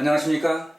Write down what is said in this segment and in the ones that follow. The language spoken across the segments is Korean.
안녕하십니까.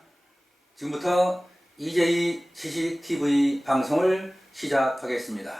지금부터 EJ 지식TV 방송을 시작하겠습니다.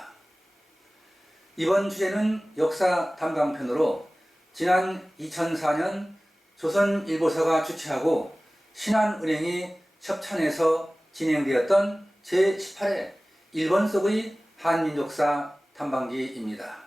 이번 주제는 역사 담강편으로 지난 2004년 조선일보사가 주최하고 신한은행이 협찬해서 진행되었던 제18회 일본 속의 한민족사 탐방기입니다.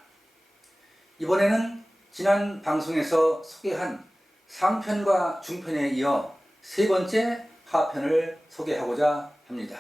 이번에는 지난 방송에서 소개한 상편과 중편에 이어 세 번째 하편을 소개하고자 합니다.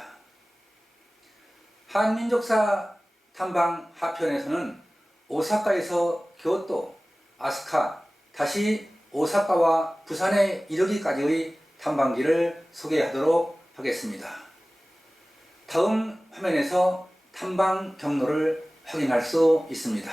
한민족사 탐방 하편에서는 오사카에서 교토, 아스카, 다시 오사카와 부산에 이르기까지의 탐방기를 소개하도록 하겠습니다. 다음 화면에서 탐방 경로를 확인할 수 있습니다.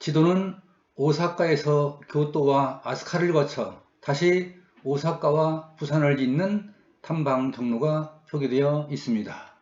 지도는 오사카에서 교토와 아스카를 거쳐 다시 오사카와 부산을 잇는 탐방 경로가 표기되어 있습니다.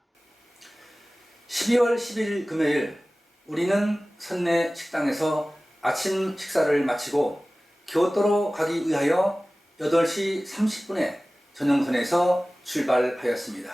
12월 10일 금요일 우리는 선내 식당에서 아침 식사를 마치고 교토로 가기 위하여 8시 30분에 전용선에서 출발하였습니다.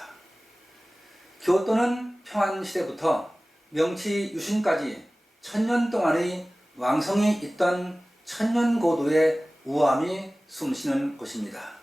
교토는 평안시대부터 명치 유신까지 천년 동안의 왕성이 있던 천년고도의 우암이 숨쉬는 곳입니다.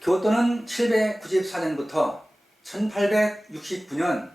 교토는 794년부터 1869년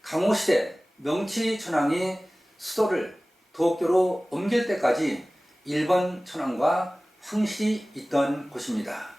강호시대 명치 천황이 수도를 도쿄로 옮길 때까지 일본 천황과 황실이 있던 곳입니다.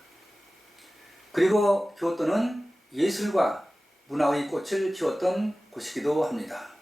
그리고 교토는 예술과 문화의 꽃을 피웠던 곳이기도 합니다.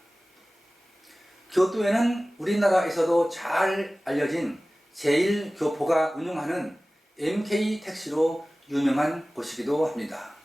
교토에는 우리나라에서도 잘 알려진 제1교포가 운영하는 MK 택시로 유명한 곳이기도 합니다.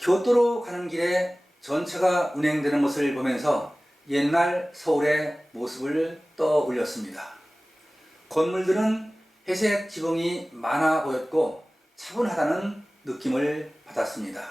교토로 가는 길에 전차가 운행되는 것을 보면서 옛날 서울의 모습을 떠올렸습니다. 건물들은 회색 지붕이 많아 보였고 차분하다는 느낌을 받았습니다.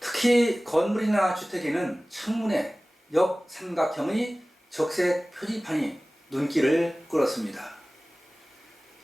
특히 건물이나 주택에는 창문에 역삼각형의 적색 표지판이 눈길을 끌었습니다.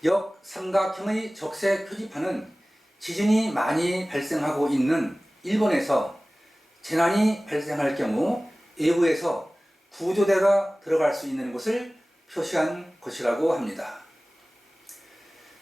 역삼각형의 적색 표지판은 지진이 많이 발생하고 있는 일본에서 재난이 발생할 경우 외부에서 구조대가 들어갈 수 있는 곳을 표시한 것이라고 합니다.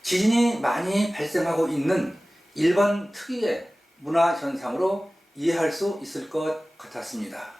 지진이 많이 발생하고 있는 일본 특유의 문화 현상으로 이해할 수 있을 것 같았습니다.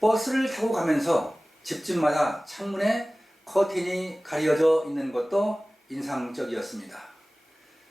버스를 타고 가면서 집집마다 창문에 커튼이 가려져 있는 것도 인상적이었습니다.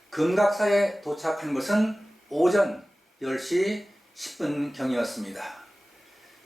금각사에 도착한 것은 오전 10시 10분경이었습니다.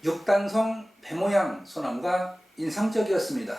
육단성 배모양 소나무가 인상적이었습니다.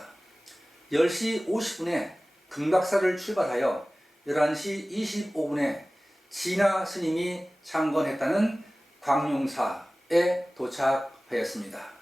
10시 50분에 금각사를 출발하여 11시 25분에 진화 스님이 창건했다는 광룡사에 도착하였습니다.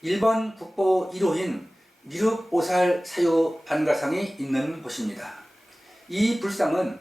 일본 국보 1호인 미륵보살 사유 반가상이 있는 곳입니다. 이 불상은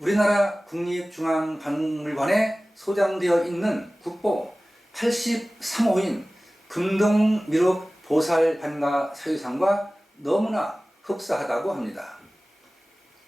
우리나라 국립중앙박물관에 소장되어 있는 국보 83호인 금동미륵 보살 반가 사유상과 너무나 흡사하다고 합니다.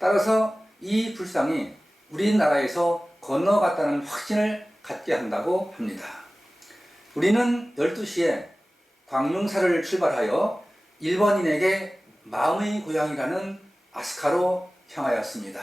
따라서 이 불상이 우리나라에서 건너갔다는 확신을 갖게 한다고 합니다. 우리는 12시에 광룡사를 출발하여 일본인에게 마음의 고향이라는 아스카로 향하였습니다.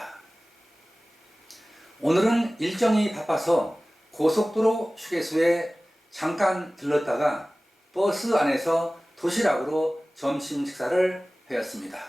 오늘은 일정이 바빠서 고속도로 휴게소에 잠깐 들렀다가 버스 안에서 도시락으로 점심 식사를 하였습니다.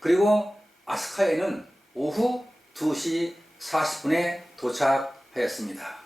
그리고 아스카에는 오후 2시 40분에 도착하였습니다.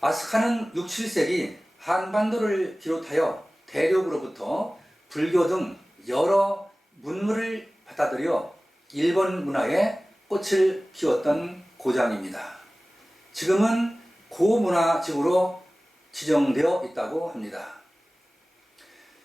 아스카는 6, 7세기 한반도를 비롯하여 대륙으로부터 불교 등 여러 문물을 받아들여 일본 문화에 꽃을 피웠던 고장입니다. 지금은 고문화지구로 지정되어 있다고 합니다.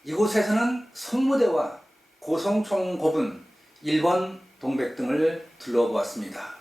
이곳에서는 성무대와 고성총 고분, 일본 동백 등을 둘러보았습니다.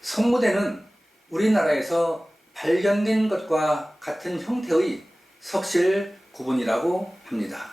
성무대는 우리나라에서 발견된 것과 같은 형태의 석실 구분이라고 합니다.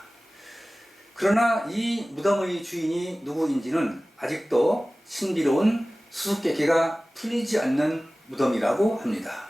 그러나 이 무덤의 주인이 누구인지는 아직도 신비로운 수수께끼가 풀리지 않는 무덤이라고 합니다.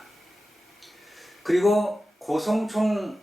그리고 고성총은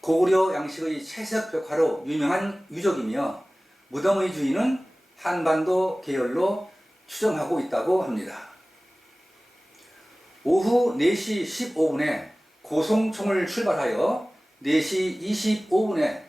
고구려 양식의 채석 벽화로 유명한 유적이며 무덤의 주인은 한반도 계열로 추정하고 있다고 합니다. 오후 4시 15분에 고송총을 출발하여 4시 25분에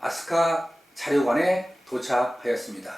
아스카 자료관에 도착하였습니다.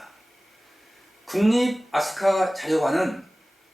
국립 아스카 자료관은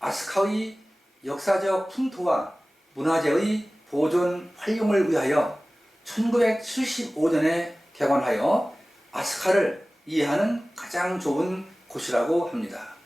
아스카의 역사적 풍토와 문화재의 보존 활용을 위하여 1975년에 개관하여 아스카를 이해하는 가장 좋은 곳이라고 합니다.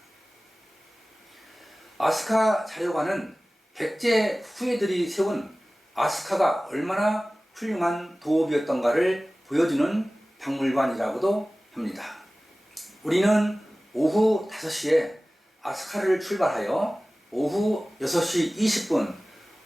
아스카 자료관은 백제 후예들이 세운 아스카가 얼마나 훌륭한 도읍이었던가를 보여주는 박물관이라고도 합니다. 우리는 오후 5시에 아스카를 출발하여 오후 6시 20분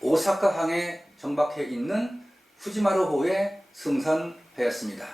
오사카항에 정박해 있는 후지마루호에 승선하였습니다.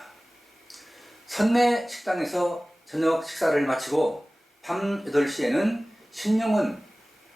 선내 식당에서 저녁 식사를 마치고 밤 8시에는 신영은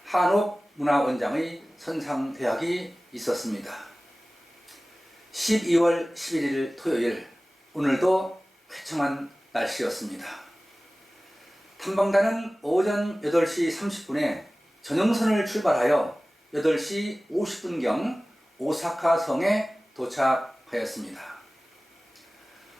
한옥 문화원장의 선상대학이 있었습니다. 12월 11일 토요일 오늘도 쾌청한 날씨였습니다. 탐방단은 오전 8시 30분에 전용선을 출발하여 8시 50분경 오사카 성에 도착하였습니다.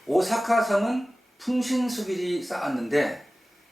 오사카 성은 풍신수길이 쌓았는데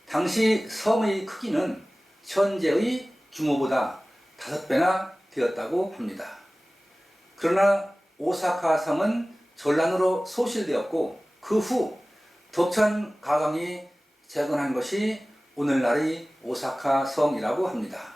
당시 섬의 크기는 현재의 규모보다 다섯 배나 되었다고 합니다. 그러나 오사카 성은 전란으로 소실되었고 그 후 덕천 가강이 재건한 것이 오늘날의 오사카 성이라고 합니다.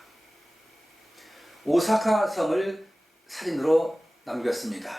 오사카 성을 사진으로 남겼습니다.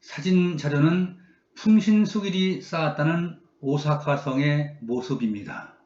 사진 자료는 풍신수길이 쌓았다는 오사카 성의 모습입니다.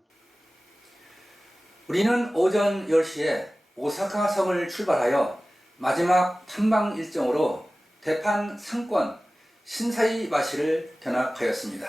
우리는 오전 10시에 오사카 성을 출발하여 마지막 탐방 일정으로 대판 상권 신사이 마시를 견학하였습니다.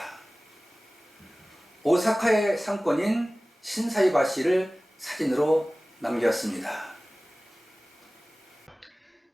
오사카의 상권인 신사이 마시를 사진으로 남겼습니다.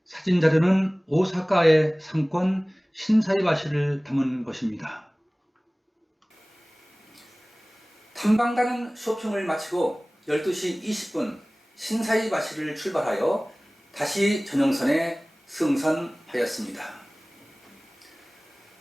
사진 자료는 오사카의 상권 신사이 마시를 담은 것입니다. 탐방단은 쇼핑을 마치고 12시 20분 신사이 바시를 출발하여 다시 전용선에 승선하였습니다.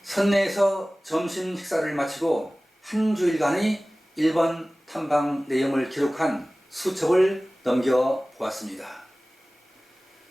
선내에서 점심 식사를 마치고 한 주일간의 일본 탐방 내용을 기록한 수첩을 넘겨 보았습니다.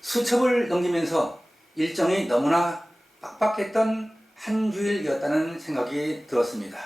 수첩을 넘기면서 일정이 너무나 빡빡했던 한 주일이었다는 생각이 들었습니다.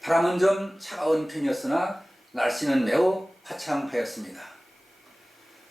바람은 좀 차가운 편이었으나 날씨는 매우 화창하였습니다.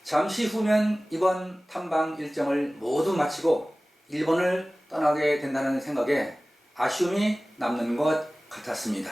잠시 후면 이번 탐방 일정을 모두 마치고 일본을 떠나게 된다는 생각에 아쉬움이 남는 것 같았습니다.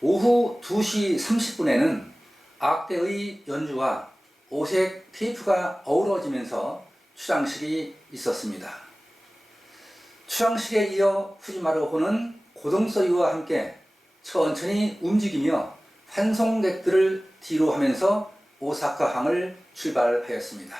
오후 2시 30분에는 악대의 연주와 오색 테이프가 어우러지면서 추장식이 있었습니다. 추장식에 이어 후지마루호는 고동서리와 함께 천천히 움직이며 환송객들을 뒤로 하면서 오사카항을 출발하였습니다.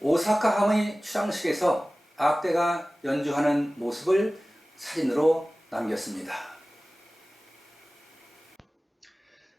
오사카항의 추장식에서 악대가 연주하는 모습을 사진으로 남겼습니다.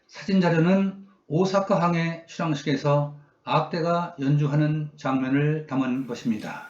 사진 자료는 오사카항의 추장식에서 악대가 연주하는 장면을 담은 것입니다.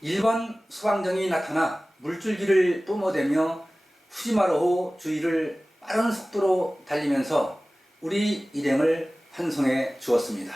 일본 소방정이 나타나 물줄기를 뿜어대며 후지마루호 주위를 빠른 속도로 달리면서 우리 일행을 환송해 주었습니다.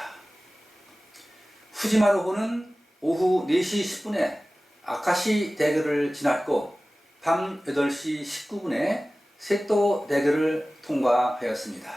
후지마루호는 오후 4시 10분에 아카시 대교를 지났고 밤 8시 19분에 세또 대교를 통과하였습니다.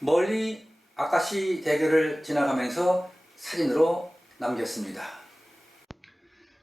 멀리 아카시 대교를 지나가면서 사진으로 남겼습니다.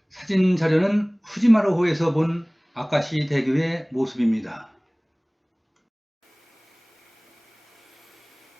사진 자료는 후지마루호에서 본 아카시 대교의 모습입니다.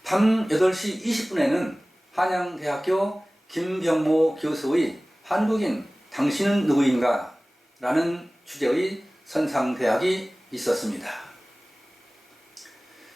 밤 8시 20분에는 한양대학교 김병모 교수의 한국인 당신은 누구인가? 라는 주제의 선상대학이 있었습니다.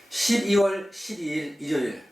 12월 12일 일요일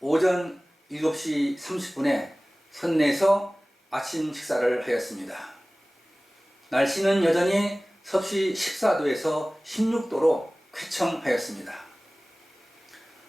오전 7시 30분에 선내에서 아침 식사를 하였습니다. 날씨는 여전히 섭씨 14도에서 16도로 쾌청하였습니다.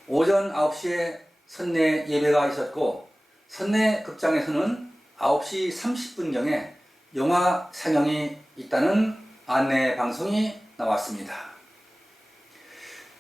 오전 9시에 선내 예배가 있었고 선내 극장에서는 9시 30분경에 영화 상영이 있다는 안내 방송이 나왔습니다.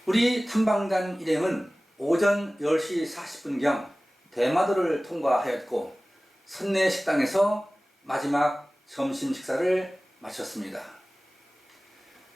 우리 탐방단 일행은 오전 10시 40분경 대마도를 통과하였고 선내 식당에서 마지막 점심 식사를 마쳤습니다.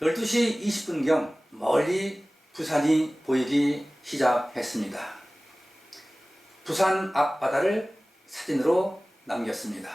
12시 20분경 멀리 부산이 보이기 시작했습니다. 부산 앞바다를 사진으로 남겼습니다.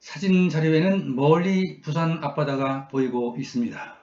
사진 자료에는 멀리 부산 앞바다가 보이고 있습니다.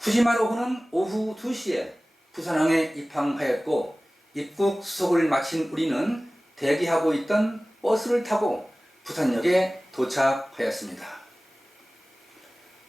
후지마로호는 오후 2시에 부산항에 입항하였고 입국 수속을 마친 우리는 대기하고 있던 버스를 타고 부산역에 도착하였습니다.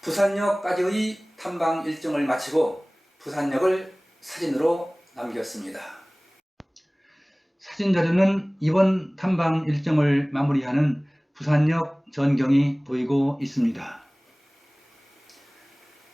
부산역까지의 탐방 일정을 마치고 부산역을 사진으로 남겼습니다. 사진 자료는 이번 탐방 일정을 마무리하는 부산역 전경이 보이고 있습니다.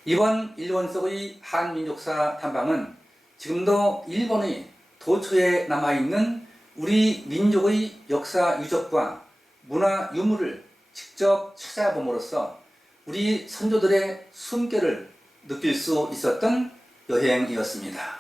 이번 일본 속의 한민족사 탐방은 지금도 일본의 도처에 남아있는 우리 민족의 역사 유적과 문화 유물을 직접 찾아봄으로써 우리 선조들의 숨결을 느낄 수 있었던 여행이었습니다.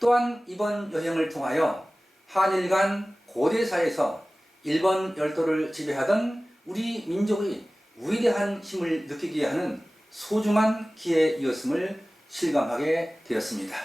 또한 이번 여행을 통하여 한일 간 고대사에서 일본 열도를 지배하던 우리 민족의 위대한 힘을 느끼게 하는 소중한 기회이었음을 실감하게 되었습니다.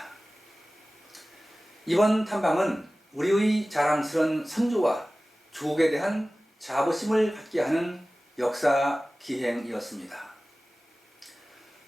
이번 탐방은 우리의 자랑스러운 선조와 조국에 대한 자부심을 갖게 하는 역사 기행이었습니다.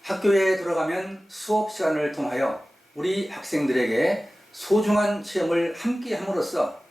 학교에 들어가면 수업 시간을 통하여 우리 학생들에게 소중한 체험을 함께 함으로써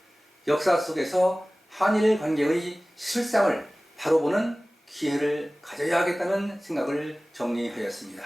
역사 속에서 한일 관계의 실상을 바로 보는 기회를 가져야겠다는 생각을 정리하였습니다.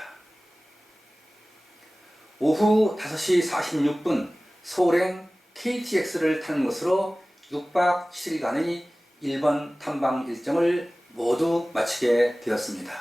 오후 5시 46분 서울행 KTX를 타는 것으로 6박 7일간의 일본 탐방 일정을 모두 마치게 되었습니다.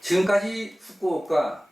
지금까지 후쿠오카,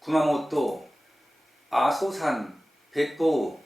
구마모토, 아소산, 백도,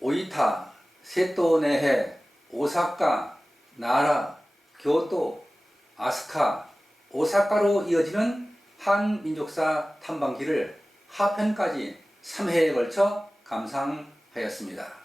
오이타, 세토네해, 오사카, 나라, 교토, 아스카, 오사카로 이어지는 한민족사 탐방기를 하편까지 3회에 걸쳐 감상하였습니다.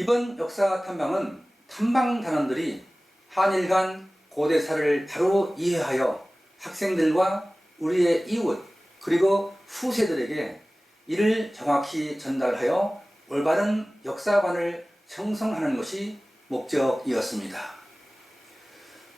이번 역사 탐방은 탐방 단원들이 한일 간 고대사를 바로 이해하여 학생들과 우리의 이웃 그리고 후세들에게 이를 정확히 전달하여 올바른 역사관을 형성하는 것이 목적이었습니다.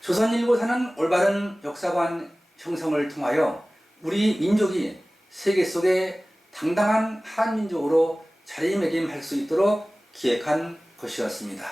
조선일보사는 올바른 역사관 형성을 통하여 우리 민족이 세계 속에 당당한 한민족으로 자리매김할 수 있도록 기획한 것이었습니다.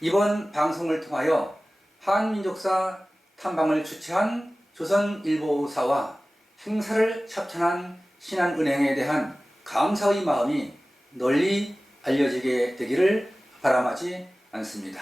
이번 방송을 통하여 한민족사 탐방을 주최한 조선일보사와 행사를 협찬한 신한은행에 대한 감사의 마음이 널리 알려지게 되기를 바람하지 않습니다.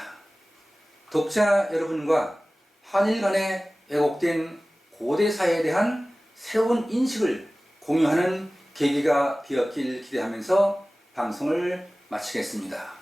독자 여러분과 한일 간에 왜곡된 고대사에 대한 새로운 인식을 공유하는 계기가 되었길 기대하면서 방송을 마치겠습니다.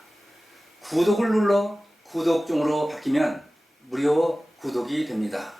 구독을 눌러 구독 중으로 바뀌면 무료 구독이 됩니다.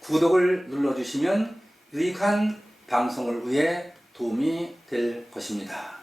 구독을 눌러주시면 유익한 방송을 위해 도움이 될 것입니다.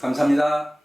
감사합니다.